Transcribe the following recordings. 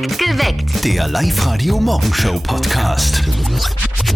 Perfekt geweckt. Der Live-Radio-Morgenshow-Podcast.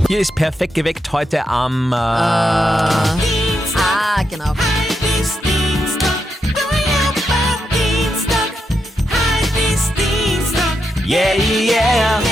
Hier ist perfekt geweckt heute am. Äh, Ah, genau. Bis Dienstag, Feierabend Dienstag, bis Dienstag. yeah, yeah!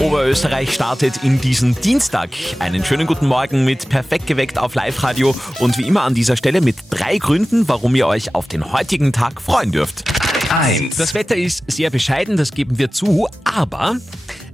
Oberösterreich startet in diesen Dienstag. Einen schönen guten Morgen mit Perfekt geweckt auf Live-Radio und wie immer an dieser Stelle mit drei Gründen, warum ihr euch auf den heutigen Tag freuen dürft. 1. Das Wetter ist sehr bescheiden, das geben wir zu, aber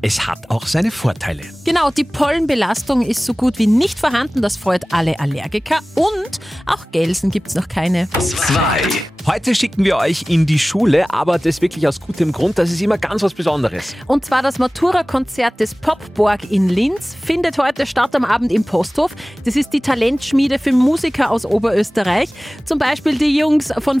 es hat auch seine Vorteile. Genau, die Pollenbelastung ist so gut wie nicht vorhanden. Das freut alle Allergiker. Und auch Gelsen gibt es noch keine. 2. Heute schicken wir euch in die Schule, aber das wirklich aus gutem Grund. Das ist immer ganz was Besonderes. Und zwar das Matura-Konzert des Popborg in Linz findet heute statt am Abend im Posthof. Das ist die Talentschmiede für Musiker aus Oberösterreich. Zum Beispiel die Jungs von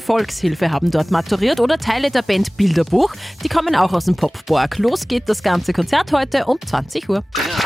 Volkshilfe haben dort maturiert oder Teile der Band Bilderbuch. Die kommen auch aus dem Popborg. Los geht das ganze Konzert heute um 20 Uhr.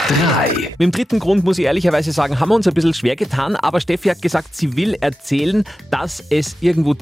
3. Mit dem dritten Grund muss ich ehrlicherweise sagen, haben wir uns ein bisschen schwer getan, aber Steffi hat gesagt, sie will erzählen, dass es irgendwo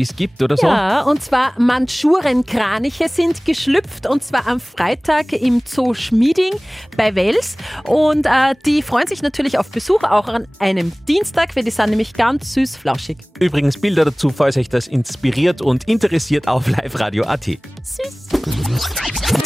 Tierbabys gibt oder so. Ja, und zwar Mandschurenkraniche sind geschlüpft und zwar am Freitag im Zoo Schmieding bei Wels. Und äh, die freuen sich natürlich auf Besuch auch an einem Dienstag, weil die sind nämlich ganz süß flauschig. Übrigens Bilder dazu, falls euch das inspiriert und interessiert auf liveradio.at. Süß.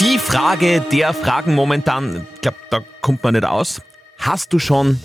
Die Frage der Fragen momentan, ich glaube, da kommt man nicht aus. Hast du schon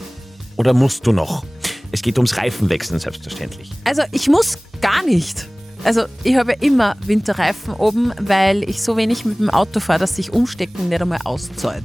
oder musst du noch? Es geht ums Reifenwechseln selbstverständlich. Also ich muss gar nicht. Also ich habe ja immer Winterreifen oben, weil ich so wenig mit dem Auto fahre, dass sich umstecken nicht einmal auszahlt.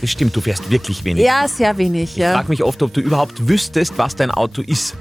Das stimmt, du fährst wirklich wenig. Ja, sehr wenig, Ich ja. frage mich oft, ob du überhaupt wüsstest, was dein Auto ist.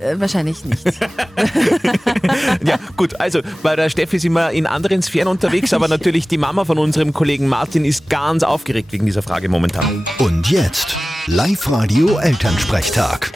Äh, wahrscheinlich nicht. Ja, gut, also bei der Steffi sind wir in anderen Sphären unterwegs, aber natürlich die Mama von unserem Kollegen Martin ist ganz aufgeregt wegen dieser Frage momentan. Und jetzt Live-Radio-Elternsprechtag.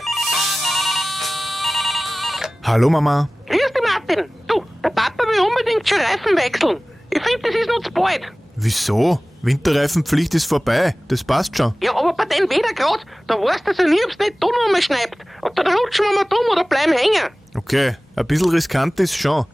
Hallo Mama. Grüß dich, Martin. Du, der Papa will unbedingt schon Reifen wechseln. Ich finde, das ist noch zu bald. Wieso? Winterreifenpflicht ist vorbei. Das passt schon. Ja, aber bei den Wettergrad, da weißt du also nie, ob's nicht da noch einmal schneit. Und dann rutschen wir mal dumm oder bleiben hängen. Okay, ein bisschen riskant ist schon.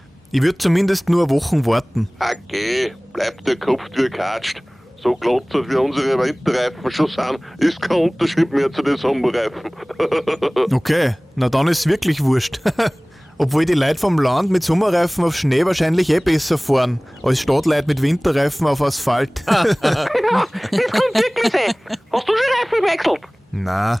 Ich würde zumindest nur Wochen warten. Okay, bleibt der Kopf wie gekatscht. So glotzert wie unsere Winterreifen schon sind, ist kein Unterschied mehr zu den Sommerreifen. Okay, na dann ist wirklich wurscht. Obwohl die Leute vom Land mit Sommerreifen auf Schnee wahrscheinlich eh besser fahren, als Stadtleute mit Winterreifen auf Asphalt. Ja, das kommt wirklich sein. Hast du schon Reifen gewechselt? Na,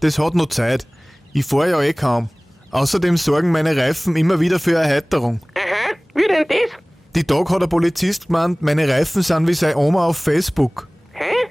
das hat noch Zeit. Ich fahr ja eh kaum. Außerdem sorgen meine Reifen immer wieder für Erheiterung. Aha, wie denn das? Die Tag hat der Polizist gemeint, meine Reifen sind wie seine Oma auf Facebook. Hä?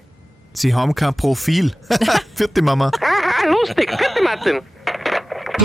Sie haben kein Profil. Vierte Mama. Aha, lustig. Bitte, Martin.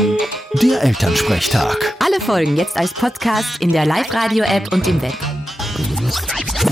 Der Elternsprechtag. Alle Folgen jetzt als Podcast in der Live-Radio-App und im Web.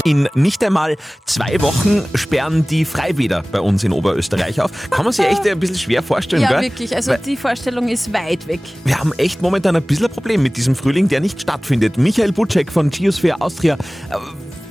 In nicht einmal zwei Wochen sperren die Freibäder bei uns in Oberösterreich auf. Kann man sich echt ein bisschen schwer vorstellen, ja, gell? wirklich. Also Weil die Vorstellung ist weit weg. wir haben echt momentan ein bisschen ein Problem mit diesem Frühling, der nicht stattfindet. Michael Butschek von Geosphere Austria. äh,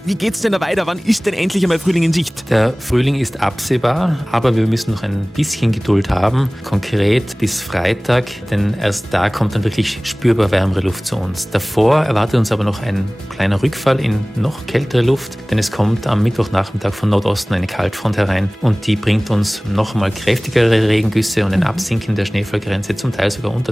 Wie geht's denn da weiter? Wann ist denn endlich einmal Frühling in Sicht? Der Frühling ist absehbar, aber wir müssen noch ein bisschen Geduld haben, konkret bis Freitag, denn erst da kommt dann wirklich spürbar wärmere Luft zu uns. Davor erwartet uns aber noch ein kleiner Rückfall in noch kältere Luft, denn es kommt am Mittwochnachmittag von Nordosten eine Kaltfront herein und die bringt uns noch einmal kräftigere Regengüsse und ein Absinken der Schneefallgrenze, zum Teil sogar unter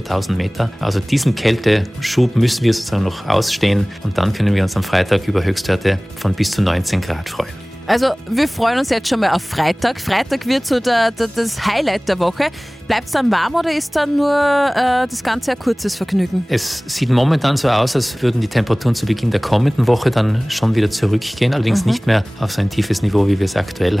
1000 Meter. Also diesen Kälteschub müssen wir sozusagen noch ausstehen und dann können wir uns am Freitag über Höchstwerte von bis zu 19 Grad freuen. Also wir freuen uns jetzt schon mal auf Freitag. Freitag wird so der, der, das Highlight der Woche. Bleibt es dann warm oder ist dann nur äh, das Ganze ein kurzes Vergnügen? Es sieht momentan so aus, als würden die Temperaturen zu Beginn der kommenden Woche dann schon wieder zurückgehen, allerdings nicht mehr auf so ein tiefes Niveau, wie wir es aktuell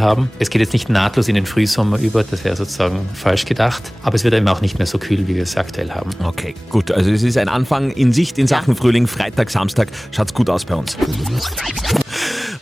haben. Es geht jetzt nicht nahtlos in den Frühsommer über, das wäre sozusagen falsch gedacht, aber es wird eben auch nicht mehr so kühl, wie wir es aktuell haben. Okay, gut. Also es ist ein Anfang in Sicht in Sachen Frühling. Freitag, Samstag schaut's gut aus bei uns.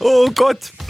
Oh Gott,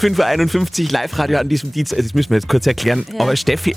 5.51 Uhr Live-Radio an diesem Dienstag. Das müssen wir jetzt kurz erklären. Aber Steffi,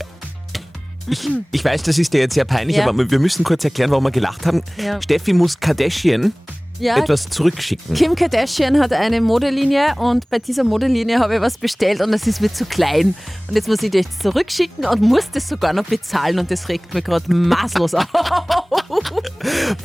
ich, ich weiß, das ist dir jetzt sehr peinlich, Ja. aber wir müssen kurz erklären, warum wir gelacht haben. Ja. Steffi muss Kardashian Ja. etwas zurückschicken. Kim Kardashian hat eine Modelinie und bei dieser Modelinie habe ich was bestellt und das ist mir zu klein. Und jetzt muss ich das zurückschicken und muss das sogar noch bezahlen und das regt mir gerade maßlos auf.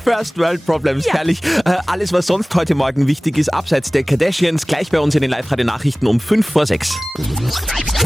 First World Problems, Ja. herrlich. Äh, alles, was sonst heute Morgen wichtig ist, abseits der Kardashians, gleich bei uns in den Live-Radio-Nachrichten um 5 vor 6.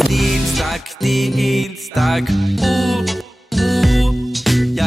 Dienstag, Dienstag, uh.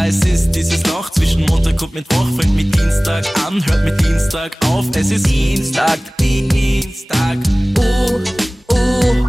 Es ist dieses Loch zwischen Montag und Mittwoch. Fängt mit Dienstag an, hört mit Dienstag auf. Es ist Dienstag, Dienstag, uh, uh.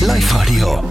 Live-Radio.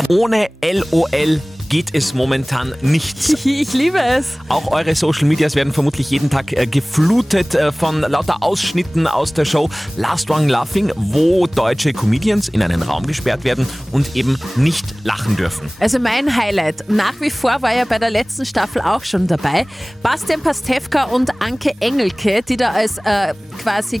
Ohne LOL geht es momentan nichts. Ich liebe es. Auch eure Social Medias werden vermutlich jeden Tag äh, geflutet äh, von lauter Ausschnitten aus der Show Last One Laughing, wo deutsche Comedians in einen Raum gesperrt werden und eben nicht lachen dürfen. Also mein Highlight nach wie vor war ja bei der letzten Staffel auch schon dabei. Bastian Pastewka und Anke Engelke, die da als äh, quasi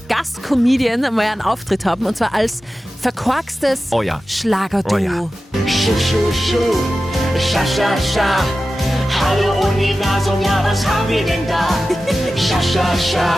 Gastcomedian mal einen Auftritt haben und zwar als verkorkstes Oh ja. Schlagerduo. Oh ja. Schu, schu, schu, scha, scha, scha. Hallo Universum, ja, was haben wir denn da? Scha, scha, scha.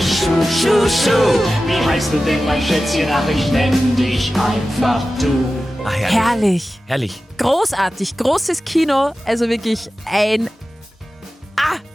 Schu, schu, schu. Wie heißt du denn, mein Schätzchen? Ach, ich nenn dich einfach du. Ah, herrlich. Herrlich. Herrlich. Großartig, großes Kino, also wirklich ein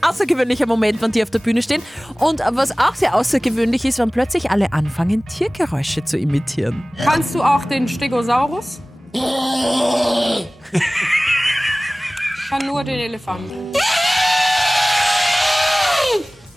ah, außergewöhnlicher Moment, wenn die auf der Bühne stehen. Und was auch sehr außergewöhnlich ist, wenn plötzlich alle anfangen, Tiergeräusche zu imitieren. Kannst du auch den Stegosaurus? Ich kann nur den Elefanten.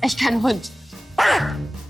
Ich kann Hund.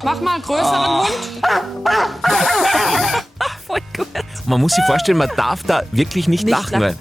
Mach mal einen größeren Hund. Voll gut. Man muss sich vorstellen, man darf da wirklich nicht, Nicht lachen. lachen.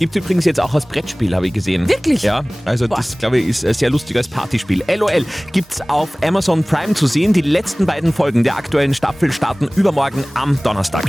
Gibt übrigens jetzt auch als Brettspiel, habe ich gesehen. Wirklich? Ja, also das glaube ich ist äh, sehr lustig als Partyspiel. LOL gibt's auf Amazon Prime zu sehen. Die letzten beiden Folgen der aktuellen Staffel starten übermorgen am Donnerstag.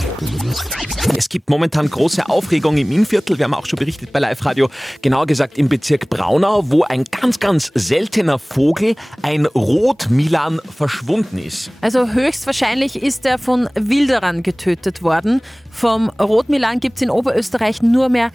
Es gibt momentan große Aufregung im Innviertel. Wir haben auch schon berichtet bei Live Radio, genauer gesagt im Bezirk Braunau, wo ein ganz, ganz seltener Vogel, ein Rotmilan, verschwunden ist. Also höchstwahrscheinlich ist er von Wilderern getötet worden. Vom Rotmilan gibt es in Oberösterreich nur mehr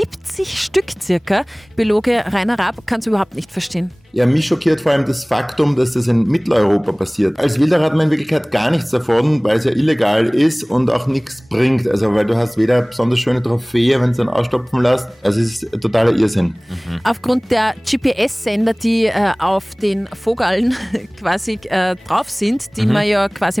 70 Stück circa. Biologe Rainer Raab kann es überhaupt nicht verstehen. Ja, mich schockiert vor allem das Faktum, dass das in Mitteleuropa passiert. Als Wilderer hat man in Wirklichkeit gar nichts davon, weil es ja illegal ist und auch nichts bringt. Also, weil du hast weder besonders schöne Trophäe, wenn du dann ausstopfen lässt. Also, es ist totaler Irrsinn. Aufgrund der GPS-Sender, die äh, auf den Vogeln quasi äh, drauf sind, die Mhm. man ja quasi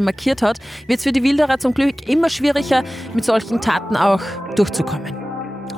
markiert hat, wird es für die Wilderer zum Glück immer schwieriger, mit solchen Taten auch durchzukommen.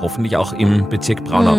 Hoffentlich auch im Bezirk Braunau.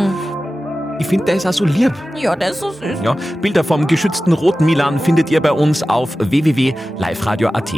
Ich finde, der ist auch so lieb. Ja, das ist so süß. Ja, Bilder vom geschützten roten Milan findet ihr bei uns auf www.liveradio.at.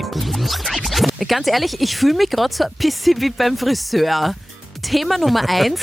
Ganz ehrlich, ich fühle mich gerade so ein bisschen wie beim Friseur. Thema Nummer eins,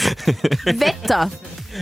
Wetter.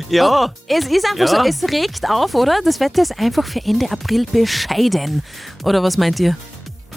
Ja. Es ist einfach Ja. so, es regt auf, oder? Das Wetter ist einfach für Ende April bescheiden. Oder was meint ihr?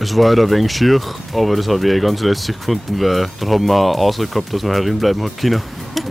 Es war halt ein wenig schier, aber das habe ich eh ganz lässig gefunden, weil dann haben wir eine Ausrede gehabt, dass man herinbleiben hat können.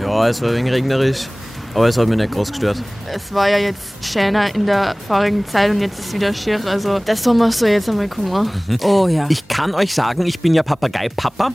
Ja, es war ein wenig regnerisch, aber es hat mich nicht groß gestört. Es war ja jetzt schöner in der vorigen Zeit und jetzt ist es wieder schier. Also das Sommer soll jetzt einmal kommen. Oh ja. Ich kann euch sagen, ich bin ja Papagei-Papa.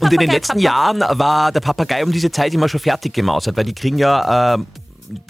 Und in den letzten Jahren war der Papagei um diese Zeit immer schon fertig gemausert, weil die kriegen ja äh,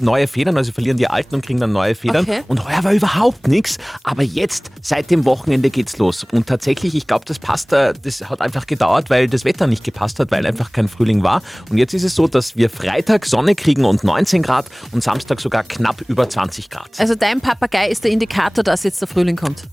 neue Federn, also verlieren die alten und kriegen dann neue Federn. Okay. Und heuer war überhaupt nichts. Aber jetzt, seit dem Wochenende geht's los. Und tatsächlich, ich glaube, das passt, äh, das hat einfach gedauert, weil das Wetter nicht gepasst hat, weil einfach kein Frühling war. Und jetzt ist es so, dass wir Freitag Sonne kriegen und 19 Grad und Samstag sogar knapp über 20 Grad. Also dein Papagei ist der Indikator, dass jetzt der Frühling kommt.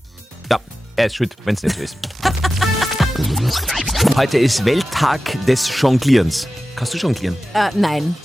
Ja, er ist schuld, wenn es nicht so ist. Heute ist Welttag des Jonglierens. Kannst du jonglieren? Äh, nein.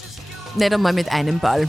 Nicht einmal mit einem Ball.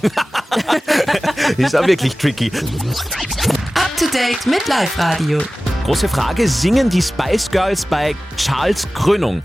Ist auch wirklich tricky. Up to date mit Live Radio. Große Frage, singen die Spice Girls bei Charles Krönung?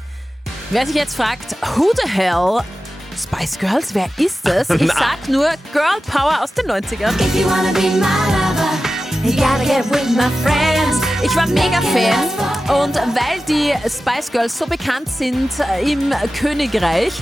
Wer sich jetzt fragt, who the hell Spice Girls, wer ist das? Ich sag nur Girl Power aus den 90ern. If you wanna be my lover, you gotta get with my friends. Ich war mega Fan und weil die Spice Girls so bekannt sind äh, im Königreich,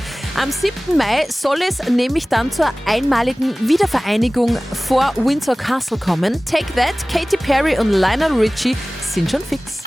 am 7. Mai soll es nämlich dann zur einmaligen Wiedervereinigung vor Windsor Castle kommen. Take That, Katy Perry und Lionel Richie sind schon fix.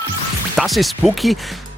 Das ist spooky.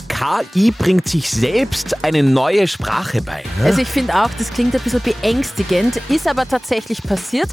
KI bringt sich selbst eine neue Sprache bei. ne? Also ich finde auch, das klingt ein bisschen beängstigend, ist aber tatsächlich passiert.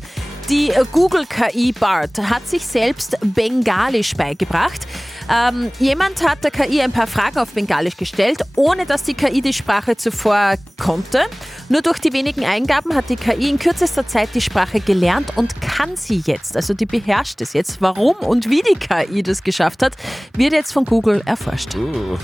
Die Google-KI BART hat sich selbst Bengalisch beigebracht. Ähm, jemand hat der KI ein paar Fragen auf Bengalisch gestellt, ohne dass die KI die Sprache zuvor konnte. Nur durch die wenigen Eingaben hat die KI in kürzester Zeit die Sprache gelernt und kann sie jetzt. Also die beherrscht es jetzt. Warum und wie die KI das geschafft hat, wird jetzt von Google erforscht. Uh.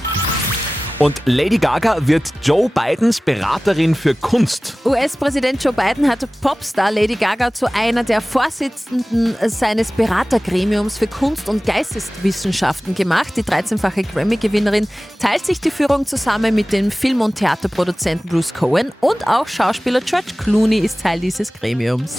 Und Lady Gaga wird Joe Bidens Beraterin für Kunst. US-Präsident Joe Biden hat Popstar Lady Gaga zu einer der Vorsitzenden seines Beratergremiums für Kunst- und Geisteswissenschaften gemacht. Die 13-fache Grammy-Gewinnerin teilt sich die Führung zusammen mit dem Film- und Theaterproduzenten Bruce Cohen und auch Schauspieler George Clooney ist Teil dieses Gremiums.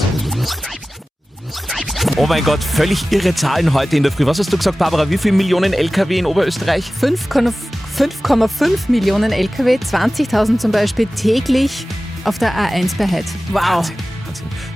Oh mein Gott, völlig irre Zahlen heute in der Früh. Was hast du gesagt, Barbara? Wie viele Millionen LKW in Oberösterreich? 5,5 Millionen Lkw, 20.000 zum Beispiel täglich auf der A1 bei Heid. Wow. Wahnsinn.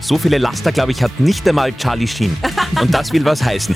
So viele Laster, glaube ich, hat nicht einmal Charlie Sheen. Und das will was heißen.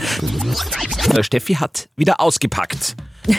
Steffi hat wieder ausgepackt.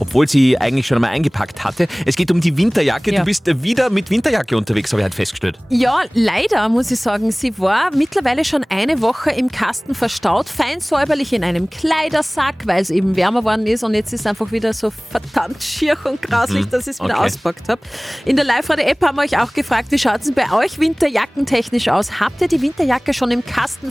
Obwohl sie eigentlich schon einmal eingepackt hatte. Es geht um die Winterjacke. Ja. Du bist wieder mit Winterjacke unterwegs, habe ich halt festgestellt. Ja, leider muss ich sagen, sie war mittlerweile schon eine Woche im Kasten verstaut, fein säuberlich in einem Kleidersack, weil es eben wärmer worden ist und jetzt ist es einfach wieder so verdammt schier und grauslich, Mhm, dass ich es wieder okay. auspackt habe. In der Live-Radio-App haben wir euch auch gefragt, wie schaut es bei euch winterjackentechnisch aus? Habt ihr die Winterjacke schon im Kasten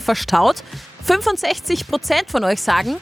verstaut? 65% von euch sagen,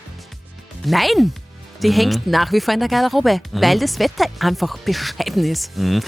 nein, die Mhm. hängt nach wie vor in der Garderobe, Mhm. weil das Wetter einfach bescheiden ist. Mhm.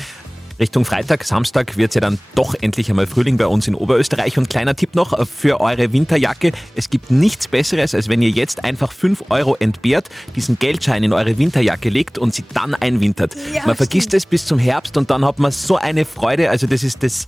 Richtung Freitag, Samstag wird es ja dann doch endlich einmal Frühling bei uns in Oberösterreich. Und kleiner Tipp noch für eure Winterjacke. Es gibt nichts Besseres, als wenn ihr jetzt einfach 5 Euro entbehrt, diesen Geldschein in eure Winterjacke legt und sie dann einwintert. Ja, man vergisst es bis zum Herbst und dann hat man so eine Freude. Also das ist das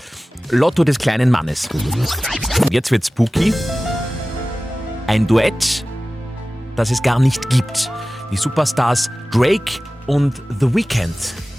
Lotto des kleinen Mannes. Jetzt wird spooky. Ein Duett, das es gar nicht gibt. Die Superstars Drake und The Weeknd.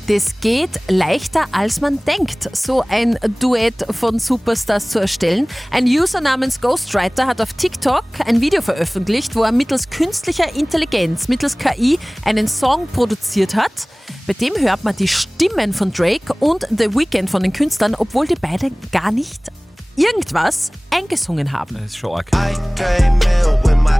Das geht leichter, als man denkt, so ein Duett von Superstars zu erstellen. Ein User namens Ghostwriter hat auf TikTok ein Video veröffentlicht, wo er mittels künstlicher Intelligenz, mittels KI, einen Song produziert hat. Bei dem hört man die Stimmen von Drake und The Weeknd von den Künstlern, obwohl die beiden gar nicht irgendwas eingesungen haben. Das ist schon arg. Came in with my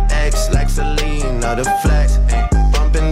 ex like Selena, the flex. Ain't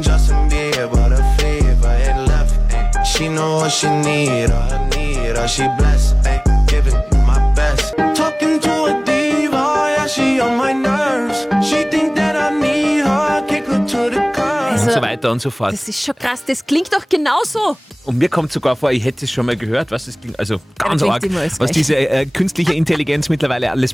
Justin Bieber, the fever ain't left. Ain't she know what she need, all her need, all she blessed. Ain't giving my best. Talking to a diva, yeah, she on my nerves. She think that I need her, kick her to the curb. und so weiter und so fort. Das ist schon krass, das klingt doch genauso. Und mir kommt sogar vor, ich hätte es schon mal gehört, was das klingt. Also ganz arg, was diese äh, künstliche Intelligenz mittlerweile alles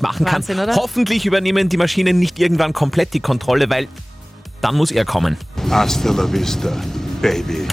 machen Wahnsinn, kann. oder? Hoffentlich übernehmen die Maschinen nicht irgendwann komplett die Kontrolle, weil dann muss er kommen. Hasta la vista, baby.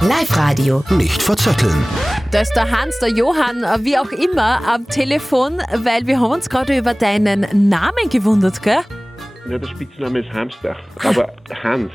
Live-Radio. Nicht verzetteln. Da ist der Hans, der Johann, wie auch immer, am Telefon, weil wir haben uns gerade über deinen Namen gewundert, gell? Ja, der Spitzname ist Hamster, aber Hans.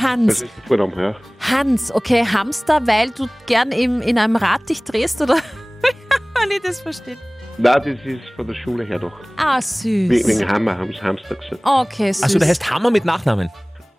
Hans. Das ist der Vorname, ja. Hans, okay, Hamster, weil du gern im, in einem Rad dich drehst, oder? Kann ich das verstehen? Nein, das ist von der Schule her doch. Ah, süß. Wegen, wegen Hammer haben sie Hamster gesagt. Okay, süß. Also, der heißt Hammer mit Nachnamen.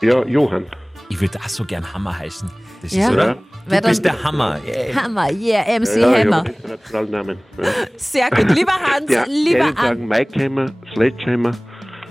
Ja, Johann. Ich würde auch so gern Hammer heißen. Das Ja. ist, oder? Ja. Du bist der Hammer. Yeah. Hammer, yeah, MC ja, ja, Hammer. Ja, Namen. Ja. Sehr gut. Lieber Hans, Ja, lieber An. sagen Mike Hammer, Sledgehammer.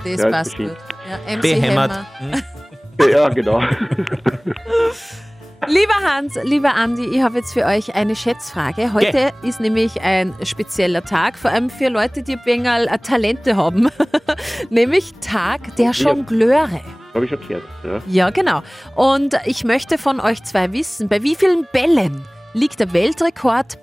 Das ja, passt ist gut. Ja, MC Behämmert. Hammer. Ja, genau. Lieber Hans, lieber Andi, ich habe jetzt für euch eine Schätzfrage. Heute ist nämlich ein spezieller Tag, vor allem für Leute, die ein äh, Talente haben. nämlich Tag der Jongleure. Habe ich schon gehört. Ja. Ja, genau. Und ich möchte von euch zwei wissen, bei wie vielen Bällen liegt der Weltrekord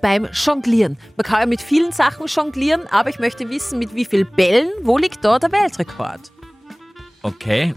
beim Jonglieren? Man kann ja mit vielen Sachen jonglieren, aber ich möchte wissen, mit wie vielen Bällen, wo liegt da der Weltrekord? Okay.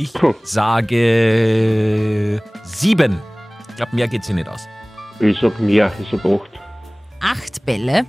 Ich sage sieben. Ich glaube, mehr geht sie nicht aus. Ich sag mehr, ich sag acht. Acht Bälle.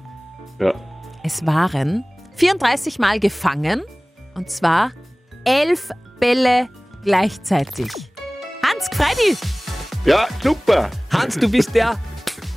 Ja. Es waren 34 Mal gefangen und zwar elf Bälle gleichzeitig. Hans Gfreidi! Ja, super. Hans, du bist der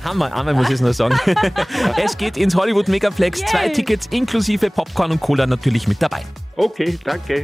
Hammer. Einmal muss ich es nur sagen. es geht ins Hollywood Megaplex. Zwei Tickets inklusive Popcorn und Cola natürlich mit dabei. Okay, danke.